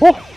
哦。